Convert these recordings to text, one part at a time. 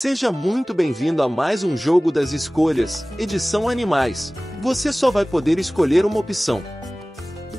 Seja muito bem-vindo a mais um jogo das escolhas, edição animais. Você só vai poder escolher uma opção.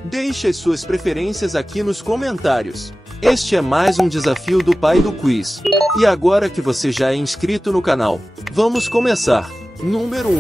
Deixe as suas preferências aqui nos comentários. Este é mais um desafio do pai do quiz. E agora que você já é inscrito no canal, vamos começar. Número 1.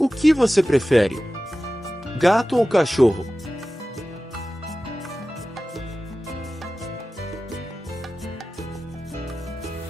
O que você prefere? Gato ou cachorro?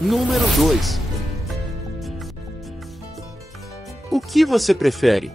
Número 2. O que você prefere?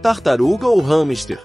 Tartaruga ou hamster?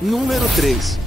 Número 3.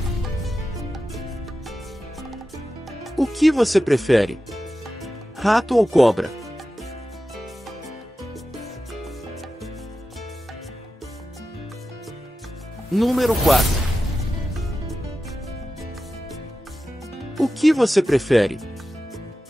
O que você prefere? Rato ou cobra? Número 4. O que você prefere?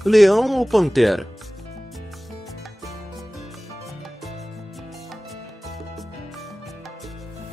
Leão ou pantera?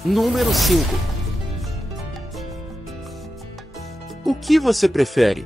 Número 5. O que você prefere?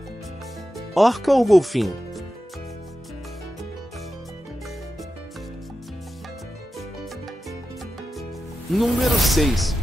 Orca ou golfinho? Número 6.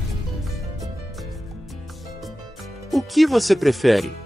O que você prefere?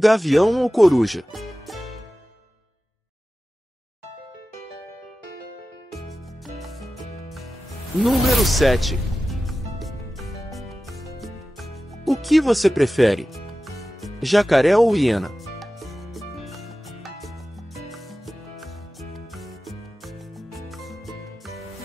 Gavião ou coruja? Número 7. O que você prefere? Jacaré ou hiena?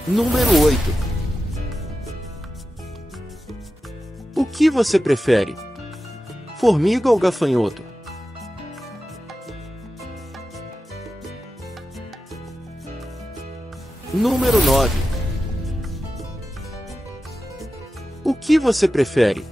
Número 8. O que você prefere? Formiga ou gafanhoto? Número 9. O que você prefere?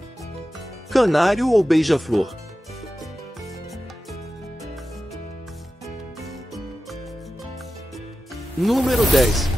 Canário ou beija-flor? Número 10.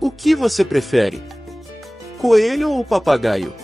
O que você prefere? Coelho ou papagaio?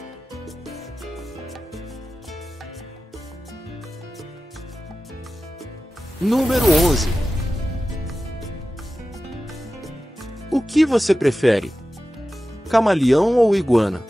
Número 11. Que você prefere? Camaleão ou iguana?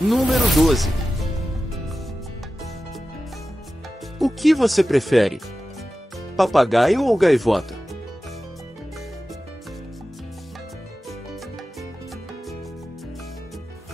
Número 12. O que você prefere? Papagaio ou gaivota?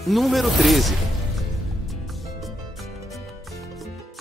Número 13.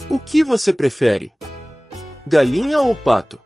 O que você prefere? Galinha ou pato?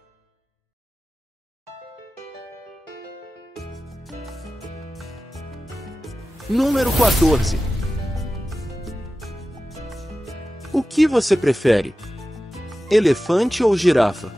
Número 14. O que você prefere? Elefante ou girafa?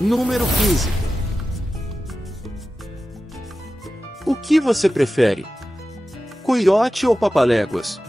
Número 15. O que você prefere? Coiote ou papaléguas?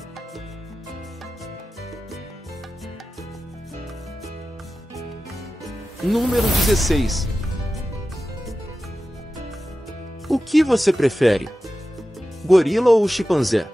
Número 16. O que você prefere? Gorila ou chimpanzé?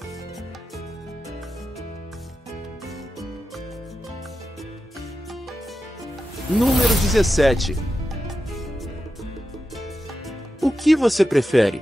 Número 17. O que você prefere?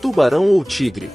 Tubarão ou tigre?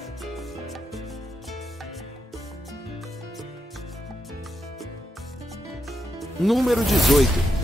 Número 18.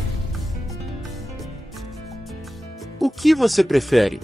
Que você prefere?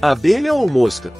Abelha ou mosca?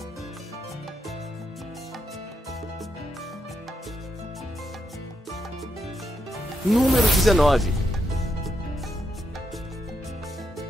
Número 19.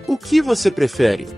O que você prefere?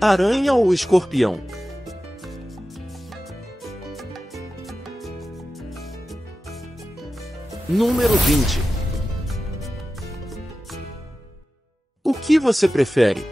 Aranha ou escorpião? Número 20. O que você prefere?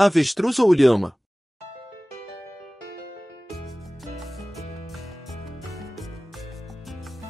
Avestruz ou lhama?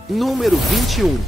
Número 21.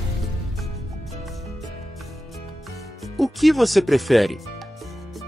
O que você prefere?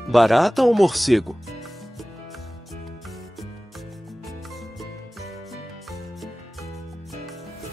Barata ou morcego?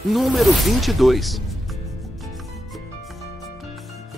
Número 22.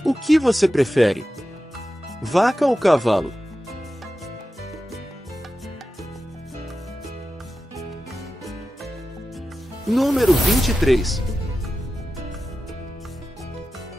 O que você prefere? Vaca ou cavalo? Número 23.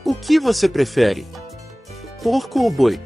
O que você prefere? Porco ou boi?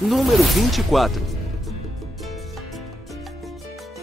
Número 24.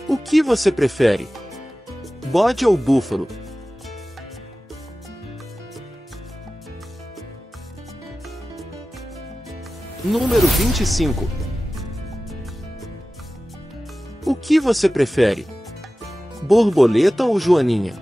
O que você prefere? Bode ou búfalo? Número 25. Que você prefere? Borboleta ou joaninha?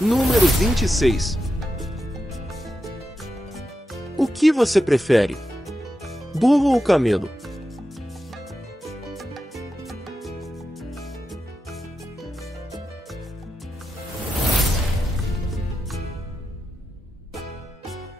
Número 26. O que você prefere? Burro ou camelo?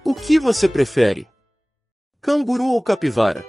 O que você prefere? Canguru ou capivara?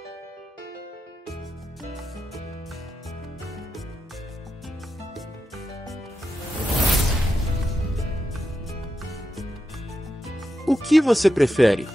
O que você prefere?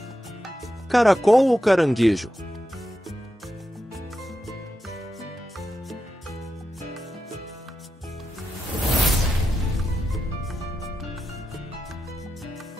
Caracol ou caranguejo?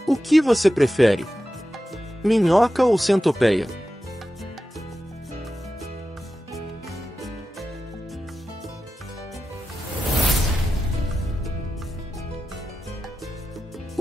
O que você prefere? Minhoca ou centopeia?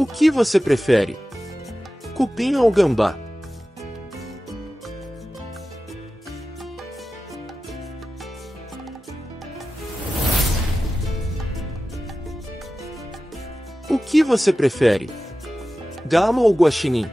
O que você prefere? Cupim ou gambá? O que você prefere? Gama ou guaxinim?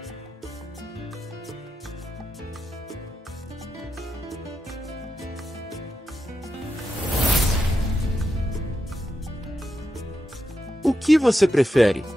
O que você prefere?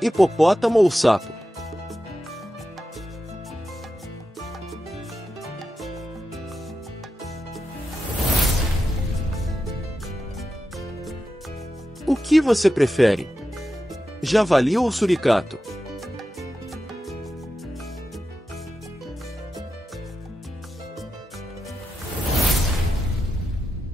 Hipopótamo ou sapo? O que você prefere? Javali ou suricato?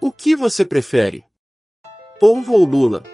O que você prefere? Polvo ou lula?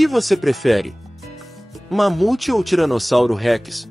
Que você prefere? Mamute ou Tiranossauro Rex?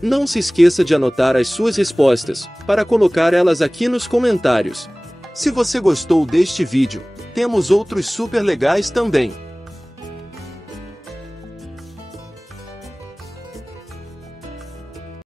Não se esqueça de anotar as suas respostas, para colocar elas aqui nos comentários. Se você gostou deste vídeo, temos outros super legais também.